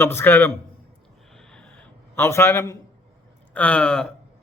നമസ്കാരം. അവസാനം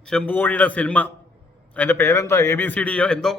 ചെമ്പുകോഴിയുടെ സിനിമ അതിന്റെ പേരെന്താ? എ ബി സി ഡി എന്തോ?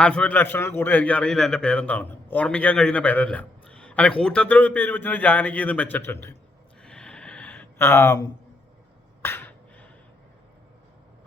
ആൽഫബറ്റ് അക്ഷരങ്ങൾ കൂടുതൽ എനിക്ക് അറിയില്ല എന്റെ പേരെന്താണെന്ന്. ഓർമ്മിക്കാൻ കഴിയുന്ന പേരല്ല. അതിന് കൂട്ടത്തിലൊരു പേര് വെച്ചത് ജാനകി എന്ന് വെച്ചിട്ടുണ്ട്.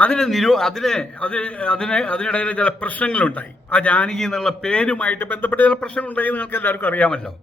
അതിന് നിരോ അതിന് അതിന് അതിന് അതിനിടയിൽ ചില പ്രശ്നങ്ങളുണ്ടായി. ആ ജാനകി എന്നുള്ള പേരുമായിട്ട് ബന്ധപ്പെട്ട ചില പ്രശ്നങ്ങളുണ്ടായി നിങ്ങൾക്ക് എല്ലാവർക്കും അറിയാമല്ലോ.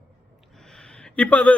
ഇപ്പം അത്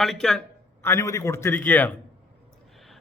കളിക്കാൻ അനുമതി കൊടുത്തിരിക്കുകയാണ്.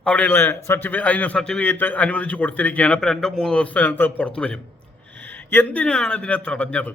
അവിടെയുള്ള സർട്ടിഫിക്കറ്റ് അതിന് സർട്ടിഫിക്കറ്റ് അനുവദിച്ച് കൊടുത്തിരിക്കുകയാണ്. അപ്പോൾ രണ്ടോ മൂന്നോ ദിവസത്തിനകത്ത് പുറത്തു വരും. എന്തിനാണ് ഇതിനെ തടഞ്ഞത്?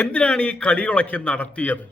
എന്തിനാണ് ഈ കളികളൊക്കെ നടത്തിയത്?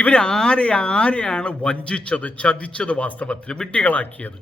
ഇവരാരെ ആരെയാണ് വഞ്ചിച്ചത് ചതിച്ചത് വാസ്തവത്തിൽ വിഡ്ഢികളാക്കിയത്?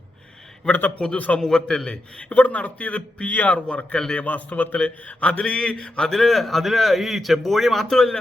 ഇവിടുത്തെ പൊതുസമൂഹത്തല്ലേ ഇവിടെ നടത്തിയത് പി ആർ വർക്കല്ലേ വാസ്തവത്തിൽ അതിൽ അതിൽ അതിൽ ഈ ചെമ്പോഴി മാത്രമല്ല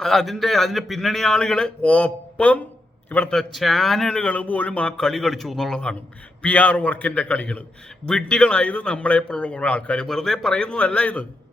അതിന്റെ അതിന്റെ പിന്നണി ആളുകൾ ഒപ്പം ഇവിടുത്തെ ചാനലുകൾ പോലും ആ കളി കളിച്ചു എന്നുള്ളതാണ് പി ആർ വർക്കിന്റെ കളികൾ വിഡ്ഢികളായത് നമ്മളെപ്പോലുള്ള കുറേ ആൾക്കാർ വെറുതെ പറയുന്നതല്ല ഇത്.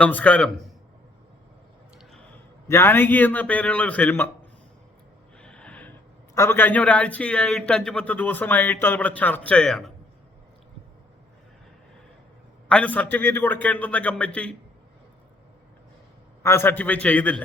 നമസ്കാരം. ജാനകി എന്ന പേരുള്ള ഒരു സിനിമ. അത് കഴിഞ്ഞ ഒരാഴ്ചയായിട്ട് അഞ്ചു പത്ത് ദിവസമായിട്ട് അതിവിടെ ചർച്ചയാണ്. അതിന് സർട്ടിഫിക്കറ്റ് കൊടുക്കേണ്ടുന്ന കമ്മിറ്റി ആ സർട്ടിഫൈ ചെയ്തില്ല.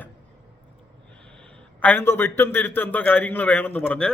അതിനെന്തോ വെട്ടും തിരുത്തും എന്തോ കാര്യങ്ങൾ വേണമെന്ന് പറഞ്ഞ്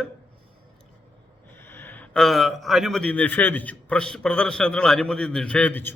അനുമതി നിഷേധിച്ചു. പ്രദർശനത്തിനുള്ള അനുമതി നിഷേധിച്ചു.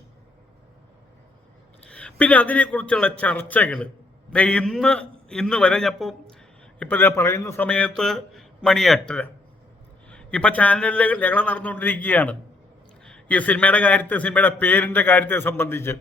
പിന്നെ അതിനെക്കുറിച്ചുള്ള ചർച്ചകൾ. ഇന്ന് ഇന്ന് വരെ ഞാനിപ്പോൾ ഇപ്പം ഞാൻ പറയുന്ന സമയത്ത് മണി എട്ടര. ഇപ്പം ചാനലിൽ ഞങ്ങൾ നടന്നുകൊണ്ടിരിക്കുകയാണ്. ഈ സിനിമയുടെ കാര്യത്തെ സിനിമയുടെ പേരിന്റെ കാര്യത്തെ സംബന്ധിച്ച്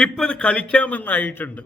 ഇപ്പം ഇത് കളിക്കാമെന്നായിട്ടുണ്ട്.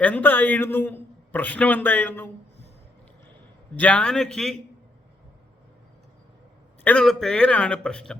എന്തായിരുന്നു? പ്രശ്നം എന്തായിരുന്നു? ജാനകി എന്നുള്ള പേരാണ് പ്രശ്നം.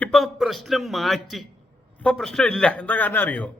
ഇപ്പം പ്രശ്നം മാറ്റി. ഇപ്പം പ്രശ്നമില്ല. എന്താ കാരണം അറിയോ?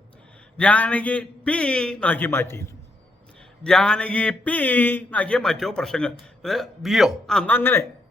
ജാനകി പി നാക്കി മാറ്റി ജാനകി പി നാക്കിയ മാറ്റോ പ്രശ്നങ്ങൾ. അത് വിയോ? ആ അങ്ങനെ.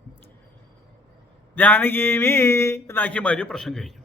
ജാനകി വി എന്നാക്കി മാറി പ്രശ്നം കഴിഞ്ഞു.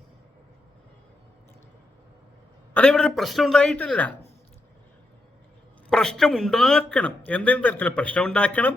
അതേപോലെ ഒരു പ്രശ്നം ഉണ്ടായിട്ടില്ല. പ്രശ്നം ഉണ്ടാക്കണം എന്തെങ്കിലും തരത്തിൽ പ്രശ്നം ഉണ്ടാക്കണം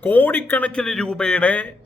കോടിക്കണക്കിന് രൂപയുടെ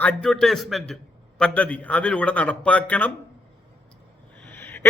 അഡ്വർടൈസ്മെന്റ് പദ്ധതി അതിലൂടെ നടപ്പാക്കണം.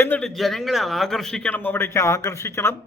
എന്നിട്ട് ജനങ്ങളെ ആകർഷിക്കണം അവിടേക്ക് ആകർഷിക്കണം.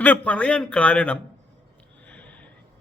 ഇത് പറയാൻ കാരണം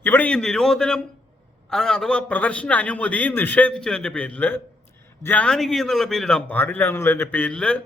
ഇവിടെ ഈ നിരോധനം അഥവാ പ്രദർശന അനുമതി നിഷേധിച്ചതിന്റെ പേരിൽ ജാനകി എന്നുള്ള പേരിടാൻ പാടില്ല എന്നുള്ളതിന്റെ പേരിൽ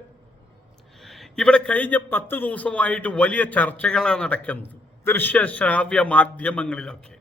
ഇവിടെ കഴിഞ്ഞ പത്ത് ദിവസമായിട്ട് വലിയ ചർച്ചകളാണ് നടക്കുന്നത്. ദൃശ്യ ശ്രാവ്യ മാധ്യമങ്ങളിലൊക്കെ.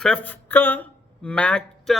ഫെഫ്ക മാക്ട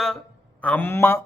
അമ്മ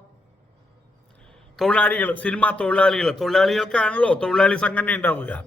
തൊഴിലാളികൾ സിനിമാ തൊഴിലാളികൾ. തൊഴിലാളികൾക്കാണല്ലോ തൊഴിലാളി സംഘടന ഉണ്ടാവുക.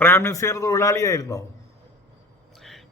പ്രൈം മിനിസ്റ്റർ തൊഴിലാളിയായിരുന്നോ?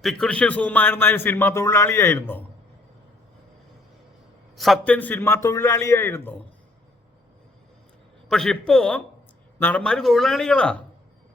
തിക്കുറിശി സുകുമാരൻ സിനിമാ തൊഴിലാളിയായിരുന്നോ? സത്യൻ സിനിമാ തൊഴിലാളിയായിരുന്നു. പക്ഷെ ഇപ്പോ നടന്മാര് തൊഴിലാളികളാ.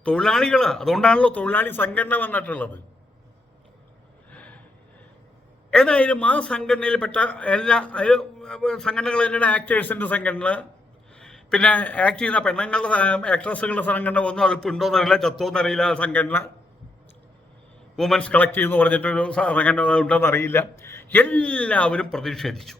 തൊഴിലാളികളാ. അതുകൊണ്ടാണല്ലോ തൊഴിലാളി സംഘടന വന്നിട്ടുള്ളത്. ഏതായാലും ആ സംഘടനയിൽപ്പെട്ട എല്ലാ സംഘടനകൾ തന്നെയാണ് ആക്ടേഴ്സിന്റെ സംഘടന. പിന്നെ ആക്ട് ചെയ്യുന്ന പെണ്ണുങ്ങളുടെ ആക്ട്രസ്സുകളുടെ സംഘടന ഒന്നും അതിപ്പോൾ ചത്തോ എന്നറിയില്ല ആ സംഘടന. വുമൻസ് കളക്റ്റീവ് എന്ന് പറഞ്ഞിട്ടൊരു സംഘടന ഉണ്ടോ എന്നറിയില്ല എല്ലാവരും പ്രതിഷേധിച്ചു.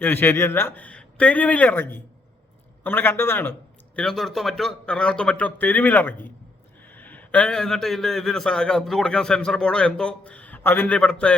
ഇത് ശരിയല്ല. തെരുവിലിറങ്ങി. നമ്മൾ കണ്ടതാണ്. തിരുവനന്തപുരത്തോ മറ്റോ എറണാകുളത്തോ മറ്റോ തെരുവിലിറങ്ങി. എന്നിട്ട് ഇതിന്റെ ഇതിന് ഇത് കൊടുക്കുന്ന സെൻസർ ബോർഡോ എന്തോ അതിന്റെ ഇവിടുത്തെ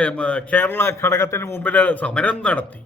കേരള ഘടകത്തിന് മുമ്പിൽ സമരം നടത്തി.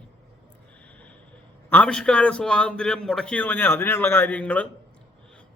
ആവിഷ്കാര സ്വാതന്ത്ര്യം മുടക്കി എന്ന് പറഞ്ഞാൽ അതിനുള്ള കാര്യങ്ങൾ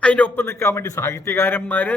അതിന്റെ ഒപ്പം നിൽക്കാൻ വേണ്ടി സാഹിത്യകാരന്മാർ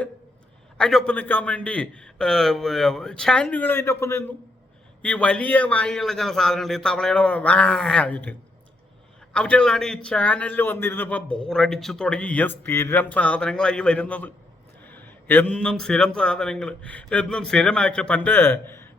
അതിന്റെ ഒപ്പം നിൽക്കാൻ വേണ്ടി ചാനലുകൾ അതിന്റെ ഒപ്പം നിന്നു. ഈ വലിയ വായിലുള്ള ചില സാധനങ്ങൾ ഈ തവളയുടെ വായിട്ട് അവറ്റകളാണ് ഈ ചാനലിൽ വന്നിരുന്നപ്പോൾ ബോറടിച്ചു തുടങ്ങി. ഈ സ്ഥിരം സാധനങ്ങളായി വരുന്നത്. എന്നും സ്ഥിരം സാധനങ്ങൾ എന്നും സ്ഥിരം ആക്ഷൻ പണ്ട്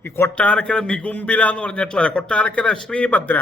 ഈ കൊട്ടാരക്കര നികുംബില എന്ന് പറഞ്ഞിട്ടുള്ള കൊട്ടാരക്കര ശ്രീഭദ്ര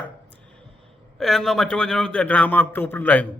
എന്ന മറ്റു പറഞ്ഞ ഡ്രാമ ഉണ്ടായിരുന്നു.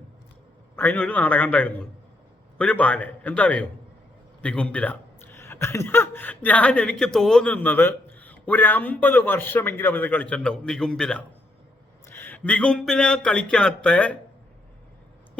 അതിനൊരു നാടകം ഉണ്ടായിരുന്നത് ഒരു ബാല എന്താ അറിയോ? നികുംബില ഞാൻ എനിക്ക് തോന്നുന്നത് ഒരു അമ്പത് വർഷമെങ്കിലും ഇത് കളിച്ചിട്ടുണ്ടാവും. നികുംബില നികുംബില കളിക്കാത്ത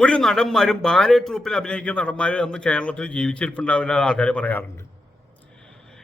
ഒരു നടന്മാരും ബാലെ ട്രൂപ്പിൽ അഭിനയിക്കുന്ന നടന്മാർ അന്ന് കേരളത്തിൽ ജീവിച്ചിരിപ്പുണ്ടാവില്ല ആൾക്കാർ പറയാറുണ്ട്.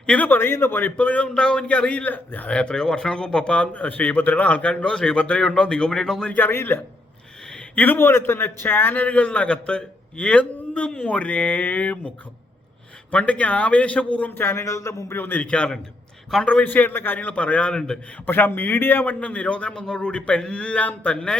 ഇത് പറയുന്ന പോലെ ഇപ്പോൾ ഉണ്ടാവും എനിക്കറിയില്ല. ഞാൻ എത്രയോ വർഷങ്ങൾക്ക് മുമ്പ് അപ്പം ശ്രീഭദ്രയുടെ ആൾക്കാരുണ്ടോ ശ്രീഭദ്രയുണ്ടോ നിഗമനയുണ്ടോ എന്ന് എനിക്കറിയില്ല. ഇതുപോലെ തന്നെ ചാനലുകളിനകത്ത് എന്നും ഒരേ മുഖം. പണ്ടൊക്കെ ആവേശപൂർവം ചാനലുകളുടെ മുമ്പിൽ ഒന്ന് ഇരിക്കാറുണ്ട് കോൺട്രവേഴ്സി ആയിട്ടുള്ള കാര്യങ്ങൾ പറയാറുണ്ട്. പക്ഷെ ആ മീഡിയ വണ്ണ് നിരോധനം വന്നതോടുകൂടി ഇപ്പം എല്ലാം തന്നെ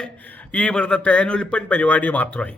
ഈ വെറുതെ തേനൊലിപ്പൻ പരിപാടി മാത്രമായി.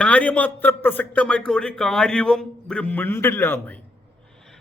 കാര്യമാത്ര പ്രസക്തമായിട്ടുള്ള ഒരു കാര്യവും ഒരു മിണ്ടില്ല എന്നായി.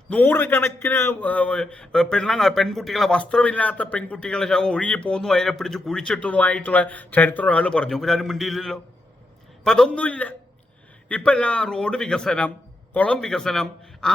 നൂറുകണക്കിന് പെണ്ണ പെൺകുട്ടികളെ വസ്ത്രമില്ലാത്ത പെൺകുട്ടികളെ ശവം ഒഴുകി പോകുന്നു അതിനെ പിടിച്ച് കുഴിച്ചിട്ടതുമായിട്ടുള്ള ചരിത്രം ഒരാൾ പറഞ്ഞു. പിന്നെ മിണ്ടിയില്ലല്ലോ. അപ്പം അതൊന്നുമില്ല. ഇപ്പം എല്ലാ റോഡ് വികസനം കുളം വികസനം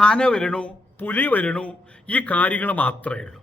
ആന വരണു പുലി വരണു ഈ കാര്യങ്ങൾ മാത്രമേ ഉള്ളൂ.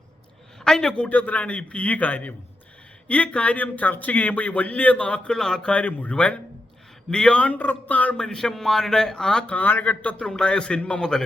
അതിന്റെ കൂട്ടത്തിലാണ് ഇപ്പം ഈ കാര്യം. ഈ കാര്യം ചർച്ച ചെയ്യുമ്പോൾ ഈ വലിയ നാക്കുള്ള ആൾക്കാർ മുഴുവൻ നിയാണ്ട്രത്താൾ മനുഷ്യന്മാരുടെ ആ കാലഘട്ടത്തിലുണ്ടായ സിനിമ മുതൽ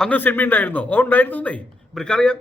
അന്ന് സിനിമ ഉണ്ടായിരുന്നോ? ഓ ഉണ്ടായിരുന്നേ. ഇവർക്കറിയാം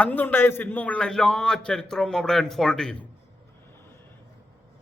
അന്നുണ്ടായ സിനിമ ഉള്ള എല്ലാ ചരിത്രവും അവിടെ അൺഫോൾഡ് ചെയ്തു.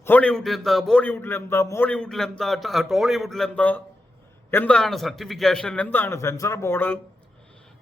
ഹോളിവുഡിൽ എന്താ ബോളിവുഡിൽ എന്താ മോളിവുഡിൽ എന്താ ടോളിവുഡിൽ എന്താ എന്താണ് സർട്ടിഫിക്കേഷൻ എന്താണ് സെൻസർ ബോർഡ്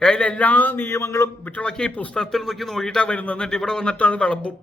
അതിലെ എല്ലാ നിയമങ്ങളും വിട്ടിളക്കി ഈ പുസ്തകത്തിൽ നോക്കി നോക്കിയിട്ടാണ് വരുന്നത്. എന്നിട്ട് ഇവിടെ വന്നിട്ട് അത് വിളമ്പും.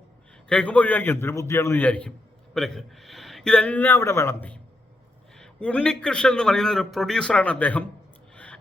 കേൾക്കുമ്പോൾ വിചാരിക്കും എന്തൊരു ബുദ്ധിയാണെന്ന് വിചാരിക്കും. ഇവരൊക്കെ. ഇതെല്ലാം ഇവിടെ വിളമ്പി. ഉണ്ണികൃഷ്ണൻ എന്ന് പറയുന്ന ഒരു പ്രൊഡ്യൂസറാണ് അദ്ദേഹം.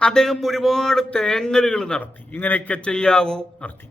അദ്ദേഹം ഒരുപാട് തേങ്ങലുകൾ നടത്തി. ഇങ്ങനെയൊക്കെ ചെയ്യാവോ നടത്തി.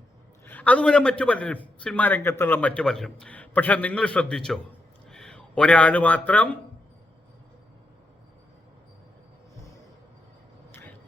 അതുപോലെ മറ്റു പലരും. സിനിമാ രംഗത്തുള്ള മറ്റു പലരും. പക്ഷെ നിങ്ങൾ ശ്രദ്ധിച്ചോ? ഒരാൾ മാത്രം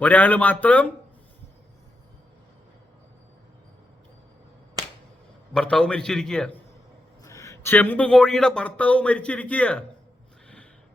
ഒരാൾ മാത്രം ഭർത്താവ് മരിച്ചിരിക്കുക. ചെമ്പ് കോഴിയുടെ ഭർത്താവ് മരിച്ചിരിക്കുക.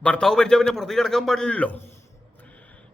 ഭർത്താവ് മരിച്ച പിന്നെ പ്രതി കിടക്കാൻ പാടില്ലല്ലോ.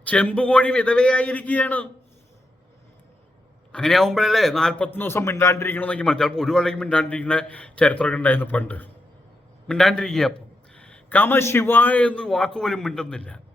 ചെമ്പ് കോഴി വിധവയായിരിക്കുകയാണ്. അങ്ങനെ ആകുമ്പോഴല്ലേ നാൽപ്പത്തൊന്ന് ദിവസം മിണ്ടാണ്ടിരിക്കണമെന്നൊക്കെ പറഞ്ഞു. ചിലപ്പോൾ ഒരു കൊല്ലം മിണ്ടാണ്ടിരിക്കുന്ന ചരിത്രമൊക്കെ ഉണ്ടായിരുന്നു പണ്ട്. മിണ്ടാണ്ടിരിക്കുക അപ്പം. കമ ശിവ എന്ന് വാക്കുപോലും മിണ്ടുന്നില്ല.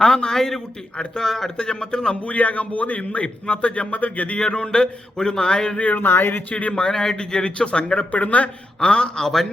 ആ നായരുകുട്ടി അടുത്ത അടുത്ത ജന്മത്തിൽ നമ്പൂരിയാകാൻ പോകുന്ന ഇന്ന് ഇന്നത്തെ ജന്മത്തിൽ ഗതികേടുകൊണ്ട് ഒരു നായരുടെ ഒരു നായരിച്ചേടിയും മകനായിട്ട് ജനിച്ച് സങ്കടപ്പെടുന്ന ആ അവൻ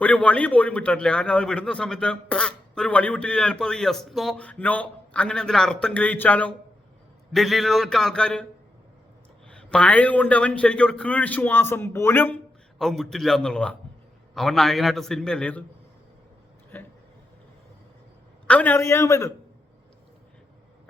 ഒരു വളി പോലും വിട്ടിട്ടില്ല. കാരണം അത് വിടുന്ന സമയത്ത് ഒരു വളി വിട്ടു കഴിഞ്ഞാൽ ചിലപ്പോൾ അത് യെസ് നോ അങ്ങനെ എന്തെങ്കിലും അർത്ഥം ഗ്രഹിച്ചാലോ? ഡൽഹിയിലുള്ള ആൾക്കാർ പായതുകൊണ്ട് അവൻ ശരിക്കും ഒരു കീഴ്ശ്വാസം പോലും അവൻ വിട്ടില്ല എന്നുള്ളതാണ് അവൻ നായകനായിട്ട് സിനിമയല്ലേ ഇത്? അവനറിയാമത്.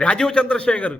രാജീവ് ചന്ദ്രശേഖർ.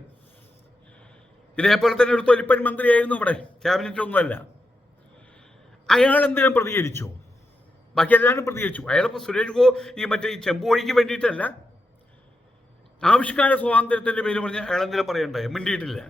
ഇതേപോലെ തന്നെ ഒരു തൊലിപ്പൻ മന്ത്രിയായിരുന്നു ഇവിടെ ക്യാബിനറ്റ് ഒന്നുമല്ല അയാൾ എന്തിനും പ്രതികരിച്ചു. ബാക്കി എല്ലാവരും പ്രതികരിച്ചു. അയാളിപ്പോൾ സുരേഷ് ഗോ ഈ മറ്റേ ഈ ചെമ്പോഴിക്ക് വേണ്ടിയിട്ടല്ല. ആവിഷ്കാര സ്വാതന്ത്ര്യത്തിന്റെ പേര് പറഞ്ഞ് അയാൾ എന്തിനും പറയണ്ടേ? മിണ്ടിയിട്ടില്ല.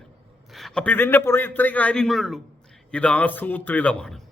അപ്പം ഇതിന്റെ പുറകെ ഇത്രയും കാര്യങ്ങളുള്ളൂ. ഇത് ആസൂത്രിതമാണ്.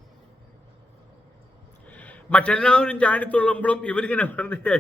മറ്റെല്ലാവരും ചാടിത്തുള്ളുമ്പോഴും ഇവരിങ്ങനെ വെറുതെ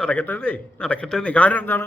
നടക്കട്ടെ നടക്കട്ടെ കാരണം എന്താണ്?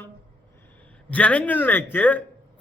ജനങ്ങളിലേക്ക്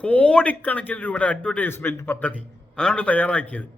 കോടിക്കണക്കിന് രൂപയുടെ അഡ്വർടൈസ്മെന്റ് പദ്ധതി അതാണ് തയ്യാറാക്കിയത്.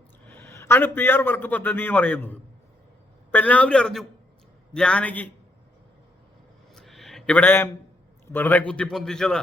ആണ് പി ആർ വർക്ക് പദ്ധതി എന്ന് പറയുന്നത്. ഇപ്പം എല്ലാവരും അറിഞ്ഞു. ജാനകി. ഇവിടെ വെറുതെ കുത്തിപ്പൊന്തിച്ചതാ.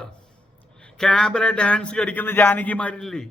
ക്യാബറ ഡാൻസ് കടിക്കുന്ന ജാനകിമാരില്ലേ?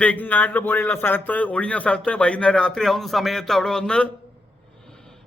തേക്കിങ്ങാട്ടിൽ പോലെയുള്ള സ്ഥലത്ത് ഒഴിഞ്ഞ സ്ഥലത്ത് വൈകുന്നേരം രാത്രിയാവുന്ന സമയത്ത് അവിടെ വന്ന്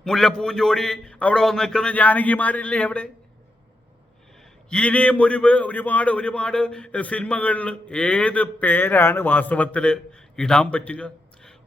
മുല്ലപ്പൂവും ജോടി അവിടെ വന്ന് നിൽക്കുന്ന ജാനകിമാരില്ലേ അവിടെ? ഇനിയും ഒരു ഒരുപാട് ഒരുപാട് സിനിമകളിൽ ഏത് പേരാണ് വാസ്തവത്തിൽ ഇടാൻ പറ്റുക?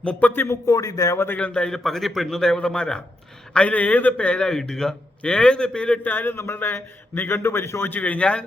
മുപ്പത്തി മുക്കോടി ദേവതകളുണ്ട് അതിൽ പകുതി പെണ്ണു ദേവതമാരാണ് അതിൽ ഏത് പേരാ ഇടുക? ഏത് പേരിട്ടാലും നമ്മളുടെ നിഘണ്ടു പരിശോധിച്ച് കഴിഞ്ഞാൽ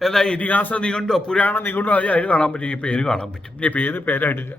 എന്താ ഇതിഹാസ നിഘണ്ടോ പുരാണ നിഘണ്ടോ അത് അതിൽ കാണാൻ പറ്റും ഈ പേര് കാണാൻ പറ്റും. ഇനി പേരാ ഇടുക?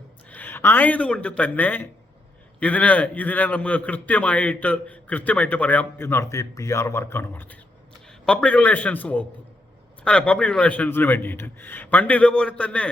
ആയതുകൊണ്ട് തന്നെ ഇതിന് ഇതിനെ നമുക്ക് കൃത്യമായിട്ട് കൃത്യമായിട്ട് പറയാം ഇത് നടത്തിയ പി ആർ വർക്കാണ് നടത്തിയത്. പബ്ലിക് റിലേഷൻസ് വകുപ്പ്. അല്ല പബ്ലിക് റിലേഷൻസിന് വേണ്ടിയിട്ട്. പണ്ട് ഇതേപോലെ തന്നെ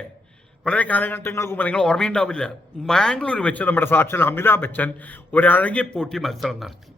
വളരെ കാലഘട്ടങ്ങൾക്ക് മുമ്പ് നിങ്ങൾ ഓർമ്മയുണ്ടാവില്ല ബാംഗ്ലൂർ വെച്ച് നമ്മുടെ സാക്ഷാൽ അമിതാഭ് ബച്ചൻ ഒരഴകിപ്പോട്ടി മത്സരം നടത്തി.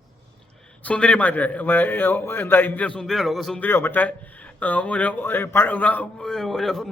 സുന്ദരിമാരുടെ ഏർ, എന്താ ഇന്ത്യൻ സുന്ദരിയോ ലോക സുന്ദരിയോ മറ്റേ ഒരു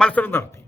മത്സരം നടത്തി.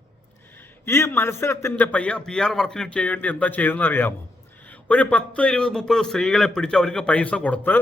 ഈ മത്സരത്തിന്റെ പയ്യ പി ആർ വർക്കിന് ചെയ്യേണ്ടി എന്താ ചെയ്തതെന്ന് അറിയാമോ? ഒരു പത്ത് ഇരുപത് മുപ്പത് സ്ത്രീകളെ പിടിച്ച് അവർക്ക് പൈസ കൊടുത്ത്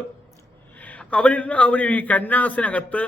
അവർ അവർ ഈ കന്നാസിനകത്ത്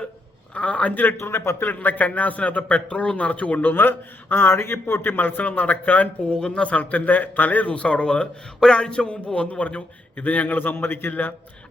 അഞ്ച് ലിറ്ററിന്റെ പത്ത് ലിറ്ററിന്റെ കന്നാസിനകത്ത് പെട്രോൾ നിറച്ചു കൊണ്ടുവന്ന് ആ അഴുകിപ്പോട്ടി മത്സരം നടക്കാൻ പോകുന്ന സ്ഥലത്തിന്റെ തലേ ദിവസം അവിടെ വന്ന് ഒരാഴ്ച മുമ്പ് വന്നു പറഞ്ഞു ഇത് ഞങ്ങൾ സമ്മതിക്കില്ല.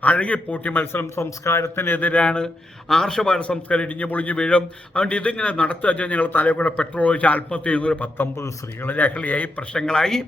അഴുകിപ്പോട്ടി മത്സരം സംസ്കാരത്തിനെതിരാണ്. ആർഷഭാര സംസ്കാരം ഇടിഞ്ഞു പൊളിഞ്ഞു വീഴും. അതുകൊണ്ട് ഇതിങ്ങനെ നടത്തുക ഞങ്ങൾ തലയിൽ കൂടെ പെട്രോൾ ഒഴിച്ച് ആത്മഹത്യ ചെയ്യുന്ന ഒരു പത്തൊമ്പത് സ്ത്രീകൾ ലഹളിയായി പ്രശ്നങ്ങളായി.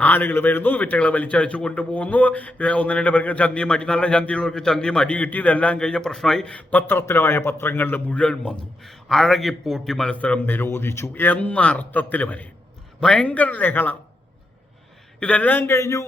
ആളുകൾ വരുന്നു വിറ്റകളെ വലിച്ചഴിച്ചു കൊണ്ടുപോകുന്നു. ഒന്ന് രണ്ട് പേർക്ക് ചന്തിയും അടി നല്ല ചന്തിയുള്ളവർക്ക് ചന്തിയും അടി കിട്ടി. ഇതെല്ലാം കഴിഞ്ഞ പ്രശ്നമായി പത്രത്തിലായ പത്രങ്ങളിൽ മുഴുവൻ വന്നു. അഴകിപ്പോട്ടി മത്സരം നിരോധിച്ചു എന്ന അർത്ഥത്തിൽ വരെ. ഭയങ്കര ലഹള. ഇതെല്ലാം കഴിഞ്ഞു.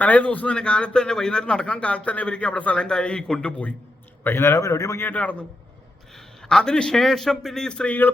തലേ ദിവസം തന്നെ കാലത്ത് തന്നെ വൈകുന്നേരം നടക്കണം. കാലത്ത് തന്നെ ഇവർക്ക് അവിടെ സ്ഥലം കഴുകി കൊണ്ടുപോയി. വൈകുന്നേരം പരിപാടി ഭംഗിയായിട്ട് നടന്നു. അതിനുശേഷം പിന്നെ ഈ സ്ത്രീകൾ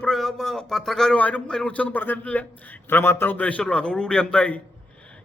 പത്രക്കാരോ ആരും അതിനെക്കുറിച്ചൊന്നും പറഞ്ഞിട്ടില്ല. ഇത്രമാത്രം ഉദ്ദേശിച്ചുള്ളൂ. അതോടുകൂടി എന്തായി?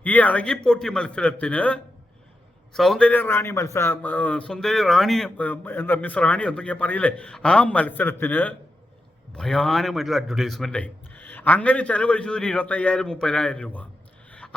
ഈ അഴകിപ്പോട്ടി മത്സരത്തിന് സൗന്ദര്യ റാണി മത്സര സൗന്ദര്യ സുന്ദരി റാണി എന്താ മിസ് റാണി എന്തൊക്കെയാ പറയില്ലേ? ആ മത്സരത്തിന് ഭയാനമായിട്ടുള്ള അഡ്വർടൈസ്മെന്റ് ആയി. അങ്ങനെ ചെലവഴിച്ചത് ഒരു ഇരുപത്തയ്യായിരം മുപ്പതിനായിരം രൂപ.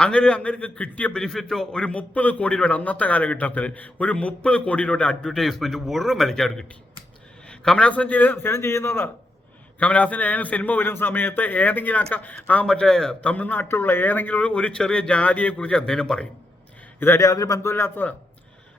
അങ്ങനെ അങ്ങനെ കിട്ടിയ ബെനിഫിറ്റോ ഒരു മുപ്പത് കോടി രൂപയുടെ അന്നത്തെ കാലഘട്ടത്തിൽ ഒരു മുപ്പത് കോടി രൂപയുടെ അഡ്വർടൈസ്മെന്റ് ഒരു വിലക്കാട് കിട്ടി. കമലഹാസൻ ചെയ്ത് സ്ഥിരം ചെയ്യുന്നതാ. കമലഹാസൻ ഏതെങ്കിലും സിനിമ വരുന്ന സമയത്ത് ഏതെങ്കിലും ആക്ക ആ മറ്റേ തമിഴ്നാട്ടിലുള്ള ഏതെങ്കിലും ഒരു- ചെറിയ ജാതിയെക്കുറിച്ച് എന്തെങ്കിലും പറയും. ഇതായിട്ട് യാതൊരു ബന്ധമില്ലാത്തതാണ്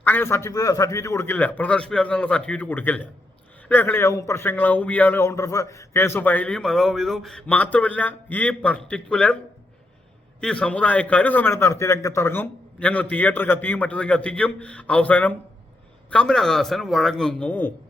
അങ്ങനെ സർട്ടിഫിക്കറ്റ് സർട്ടിഫിക്കറ്റ് കൊടുക്കില്ല. പ്രദർശിപ്പിക്കാനുള്ള സർട്ടിഫിക്കറ്റ് കൊടുക്കില്ല. ലഹളയാവും പ്രശ്നങ്ങളാവും ഇയാൾ കൗണ്ടർ കേസ് ഫയൽ ചെയ്യും. അതാവും ഇതും. മാത്രമല്ല ഈ പർട്ടിക്കുലർ ഈ സമുദായക്കാർ സമരം നടത്തി രംഗത്തിറങ്ങും. ഞങ്ങൾ തിയേറ്റർ കത്തിക്കും മറ്റതും കത്തിക്കും. അവസാനം കമലഹാസൻ വഴങ്ങുന്നു.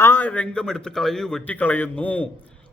ആ രംഗം എടുത്ത് കളയുന്നു വെട്ടിക്കളയുന്നു.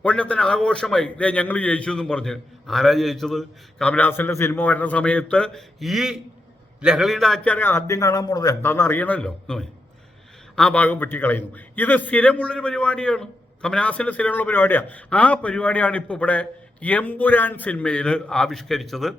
ഉടനെ ആഘോഷമായി. ഇതേ ഞങ്ങൾ ജയിച്ചു എന്നും പറഞ്ഞ്. ആരാ ജയിച്ചത്? കമലഹാസന്റെ സിനിമ വരുന്ന സമയത്ത് ഈ ലഹളിയുടെ ആചാരം ആദ്യം കാണാൻ പോണത് എന്താണെന്ന് അറിയണമല്ലോ ആ ഭാഗം വെട്ടിക്കളയുന്നു. ഇത് സ്ഥിരമുള്ളൊരു പരിപാടിയാണ്. കമലഹാസന്റെ സ്ഥിരമുള്ള പരിപാടിയാണ് ആ പരിപാടിയാണ് ഇപ്പോൾ ഇവിടെ എമ്പുരാൻ സിനിമയിൽ ആവിഷ്കരിച്ചത്.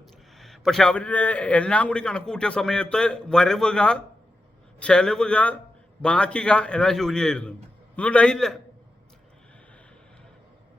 പക്ഷെ അവരുടെ എല്ലാം കൂടി കണക്ക് കൂട്ടിയ സമയത്ത് വരവുക ചെലവുക ബാക്കിക എല്ലാം ശൂന്യമായിരുന്നു ഒന്നും ഉണ്ടായില്ല.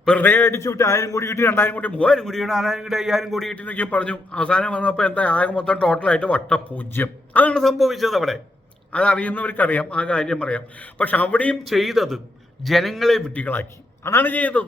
വെറുതെ അടിച്ചു വിട്ട് ആയിരം കോടി കിട്ടി രണ്ടായിരം കോടി മൂവായിരം കോടി കിട്ടി നാലായിരം കോടി അയ്യായിരം കോടി കിട്ടി എന്നൊക്കെ പറഞ്ഞു. അവസാനം വന്നപ്പോൾ എന്താ ആകെ മൊത്തം ടോട്ടലായിട്ട് വട്ട പൂജ്യം അതാണ് സംഭവിച്ചത് അവിടെ. അതറിയുന്നവർക്കറിയാം ആ കാര്യം അറിയാം. പക്ഷെ അവിടെയും ചെയ്തത് ജനങ്ങളെ വിട്ടികളാക്കി അതാണ് ചെയ്തത്.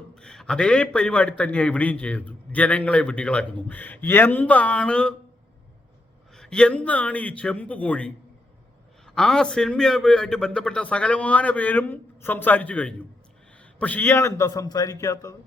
അതേ പരിപാടി തന്നെയാണ് ഇവിടെയും ചെയ്തത്. ജനങ്ങളെ വിട്ടികളാക്കുന്നു എന്താണ് എന്താണ് ഈ ചെമ്പ് കോഴി? ആ സിനിമയുമായിട്ട് ബന്ധപ്പെട്ട സകലമാന പേരും സംസാരിച്ചു കഴിഞ്ഞു. പക്ഷെ ഇയാൾ എന്താ സംസാരിക്കാത്തത്?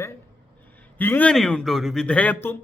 ഏ? ഇങ്ങനെയുണ്ട് ഒരു വിധേയത്വം.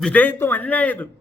വിധേയത്വം അല്ല ഇത്.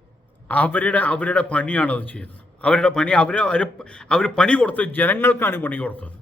അവരുടെ അവരുടെ പണിയാണ് അത് ചെയ്തത് അവരുടെ പണി അവർ അവർ അവർ പണി കൊടുത്തത് ജനങ്ങൾക്കാണ് പണി കൊടുത്തത്.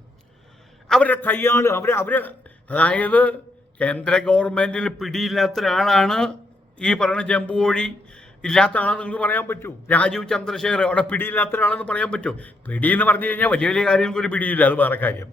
അവരുടെ കൈയാൾ അവർ അവർ അതായത് കേന്ദ്ര ഗവൺമെന്റിൽ പിടിയില്ലാത്ത ഒരാളാണ് ഈ പറയുന്ന ചെമ്പുകോഴി. ഇല്ലാത്ത ആളാണ് നിങ്ങൾക്ക് പറയാൻ പറ്റൂ. രാജീവ് ചന്ദ്രശേഖർ അവിടെ പിടിയില്ലാത്ത ഒരാളെന്ന് പറയാൻ പറ്റൂ. പിടി എന്ന് പറഞ്ഞു കഴിഞ്ഞാൽ വലിയ വലിയ കാര്യങ്ങൾക്ക് ഒരു പിടിയില്ല അത് വേറെ കാര്യം.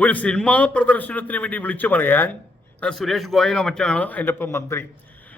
ഒരു സിനിമാ പ്രദർശനത്തിന് വേണ്ടി വിളിച്ചു പറയാൻ സുരേഷ് ഗോയലോ മറ്റാണ്? അതിന്റെ ഒപ്പം മന്ത്രി.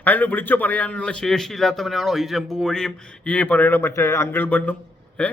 അതിൽ വിളിച്ചു പറയാനുള്ള ശേഷിയില്ലാത്തവനാണോ ഈ ചെമ്പുകോഴിയും ഈ പറയുന്ന മറ്റേ അങ്കിൾ ബണ്ണും ഏ?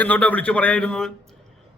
എന്തുകൊണ്ടാണ് വിളിച്ചു പറയായിരുന്നത്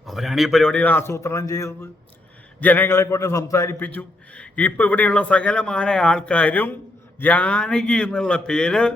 അവരാണ് ഈ പരിപാടിയിൽ ആസൂത്രണം ചെയ്തത്. ജനങ്ങളെ കൊണ്ട് സംസാരിപ്പിച്ചു. ഇപ്പം ഇവിടെയുള്ള സകലമായ ആൾക്കാരും ജാനകി എന്നുള്ള പേര്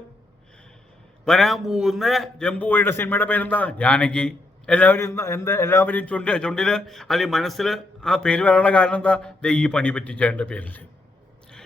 വരാൻ പോകുന്ന ജംബുവയുടെ സിനിമയുടെ പേരെന്താ? ജാനകി. എല്ലാവരും എന്ത്? എല്ലാവരും ചുണ്ട് ചുണ്ടിൽ അല്ലെങ്കിൽ മനസ്സിൽ ആ പേര് വരാനുള്ള കാരണം എന്താ? ദേ ഈ പണി പറ്റിച്ചതിന്റെ പേരിൽ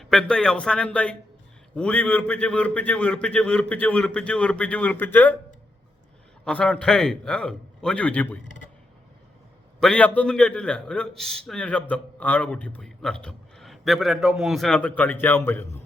ഇപ്പം എന്തായി? അവസാനം എന്തായി? ഊതി വീർപ്പിച്ച് വീർപ്പിച്ച് വീർപ്പിച്ച് വീർപ്പിച്ച് വീർപ്പിച്ച് വീർപ്പിച്ച് വീർപ്പിച്ച് അവസാനം ഠേ ഓഞ്ചു പോയി. വലിയ ശബ്ദമൊന്നും കേട്ടില്ല. ഒരു ശബ്ദം ആളെ പൊട്ടിപ്പോയി. നഷ്ടം ഇതേപോലെ രണ്ടോ മൂന്ന് ദിവസത്തിനകത്ത് കളിക്കാൻ വരുന്നു.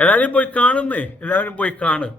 എല്ലാവരും പോയി കാണുന്നേ. എല്ലാവരും പോയി കാണും.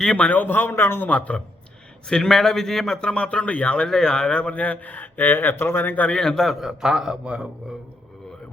ഈ മനോഭാവം ഉണ്ടാണെന്ന് മാത്രം. സിനിമയുടെ വിജയം എത്ര മാത്രം ഉണ്ട് ഇയാളല്ലേ ആരാ പറഞ്ഞ എത്ര തരം കറി എന്താ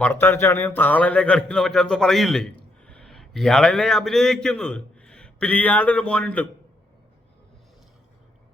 വറുത്തരച്ചാണെങ്കിലും താളല്ലേ കറിയെന്ന് മറ്റെന്തോ പറയില്ലേ? ഇയാളല്ലേ അഭിനയിക്കുന്നത്? പിന്നെ ഇയാളുടെ ഒരു മോനുണ്ട്.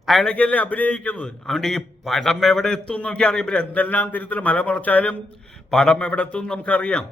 അയാളൊക്കെയല്ലേ അഭിനയിക്കുന്നത്? അതുകൊണ്ട് ഈ പടം എവിടെ എത്തും എന്നൊക്കെ നോക്കി അറിയാം. എന്തെല്ലാം തരത്തിൽ മല മറച്ചാലും പടം എവിടെ എത്തും നമുക്കറിയാം.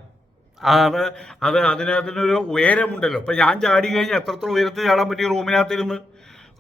അത് അത് അതിന് അതിനൊരു ഉയരമുണ്ടല്ലോ. ഇപ്പം ഞാൻ ചാടി കഴിഞ്ഞാൽ എത്രത്തോളം ഉയരത്തിൽ ചാടാൻ പറ്റിയ റൂമിനകത്തിരുന്ന്?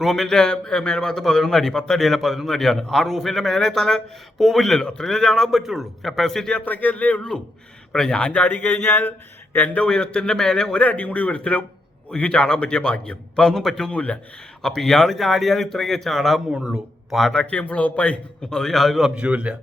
റൂമിന്റെ മേൽഭാഗത്ത് പതിനൊന്ന് അടി പത്തടിയല്ല പതിനൊന്ന് അടിയാണ്. ആ റൂഫിന്റെ മേലെ തല പോവില്ലല്ലോ. അത്രയേ ചാടാൻ പറ്റുള്ളൂ. കപ്പാസിറ്റി അത്രയ്ക്കല്ലേ ഉള്ളൂ. പക്ഷേ ഞാൻ ചാടി കഴിഞ്ഞാൽ എന്റെ ഉയരത്തിന്റെ മേലെ ഒരടി കൂടി ഉയരത്തിലും എനിക്ക് ചാടാൻ പറ്റിയ ഭാഗ്യം. അപ്പം അതൊന്നും പറ്റൊന്നുമില്ല. അപ്പം ഇയാൾ ചാടിയാൽ ഇത്രയൊക്കെ ചാടാൻ പോകുള്ളൂ പാട്ടൊക്കെയും ഫ്ലോപ്പായി അത് യാതൊരു സംശയവുമില്ല.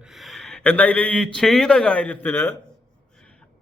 എന്തായാലും ഈ ചെയ്ത കാര്യത്തിൽ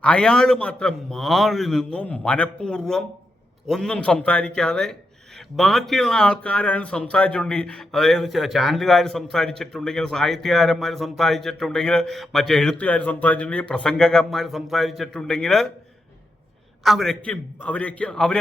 അയാൾ മാത്രം മാറി നിന്നു മനഃപൂർവം ഒന്നും സംസാരിക്കാതെ. ബാക്കിയുള്ള ആൾക്കാരാണ് സംസാരിച്ചിട്ടുണ്ടെങ്കിൽ അതായത് ചാനലുകാർ സംസാരിച്ചിട്ടുണ്ടെങ്കിൽ സാഹിത്യകാരന്മാർ സംസാരിച്ചിട്ടുണ്ടെങ്കിൽ മറ്റേ എഴുത്തുകാർ സംസാരിച്ചിട്ടുണ്ടെങ്കിൽ പ്രസംഗകന്മാർ സംസാരിച്ചിട്ടുണ്ടെങ്കിൽ അവരൊക്കെ അവരൊക്കെ അവർ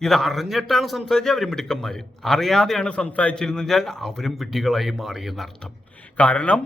ഇത് അറിഞ്ഞിട്ടാണ് സംസാരിച്ചത് അവരും മിടുക്കന്മാർ അറിയാതെയാണ് സംസാരിച്ചിരുന്നെങ്കിൽ അവരും വിഡ്ഢികളായി മാറിയെന്നർത്ഥം കാരണം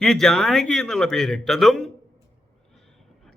ഈ ജാനകി എന്നുള്ള പേരിട്ടതും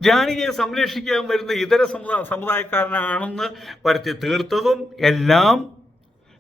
ജാനകിയെ സംരക്ഷിക്കാൻ വരുന്ന ഇതര സമുദായ സമുദായക്കാരനാണെന്ന് വരുത്തി തീർത്തതും എല്ലാം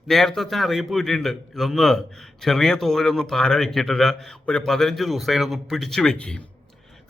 നേരത്തെ തന്നെ അറിയിപ്പ് കിട്ടിയിട്ടുണ്ട് ഇതൊന്ന് ചെറിയ തോതിലൊന്ന് പാര വെക്കിയിട്ടില്ല. ഒരു പതിനഞ്ച് ദിവസത്തിനൊന്ന് പിടിച്ചു വെക്കുകയും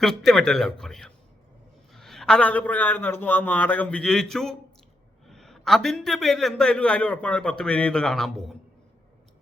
കൃത്യമായിട്ട് എല്ലാവർക്കും അറിയാം. അത് അത് പ്രകാരം നടന്നു. ആ നാടകം വിജയിച്ചു. അതിന്റെ പേരിൽ എന്തായാലും കാര്യം ഉറപ്പാണ് പത്ത് പേരെ ഇത് കാണാൻ പോകും.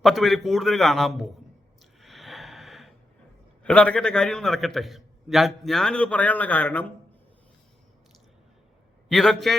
പത്ത് പേര് കൂടുതൽ കാണാൻ പോകും. നടക്കട്ടെ കാര്യങ്ങൾ നടക്കട്ടെ. ഞാൻ ഞാനിത് പറയാനുള്ള കാരണം ഇതൊക്കെ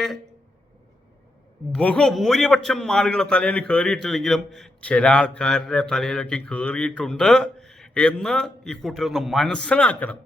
ബഹുഭൂരിപക്ഷം ആളുകളുടെ തലയിൽ കയറിയിട്ടില്ലെങ്കിലും ചില ആൾക്കാരുടെ തലയിലൊക്കെ കയറിയിട്ടുണ്ട് എന്ന് ഈ കൂട്ടരൊന്ന് മനസ്സിലാക്കണം.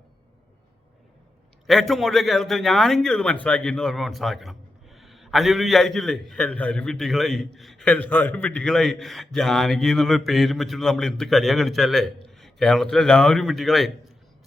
ഏറ്റവും കൂടുതൽ കേരളത്തിൽ ഞാനെങ്കിലും ഇത് മനസ്സിലാക്കിയിട്ടുണ്ട് നമ്മൾ മനസ്സിലാക്കണം. അല്ലെങ്കിൽ വിചാരിക്കില്ലേ എല്ലാവരും വിട്ടികളായി എല്ലാവരും വിട്ടികളായി ജാനകി എന്നുള്ളൊരു പേരും വെച്ചിട്ട് നമ്മൾ എന്ത് കളിയാ കളിച്ചല്ലേ കേരളത്തിലെല്ലാവരും വിട്ടികളായി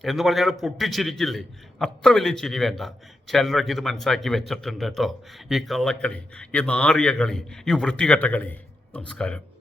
എന്ന് പറഞ്ഞാൽ പൊട്ടിച്ചിരിക്കില്ലേ? അത്ര വലിയ ചിരി വേണ്ട. ചിലരൊക്കെ ഇത് മനസ്സിലാക്കി വെച്ചിട്ടുണ്ട് കേട്ടോ. ഈ കള്ളക്കളി ഈ നാറിയ കളി ഈ വൃത്തികെട്ട കളി. നമസ്കാരം.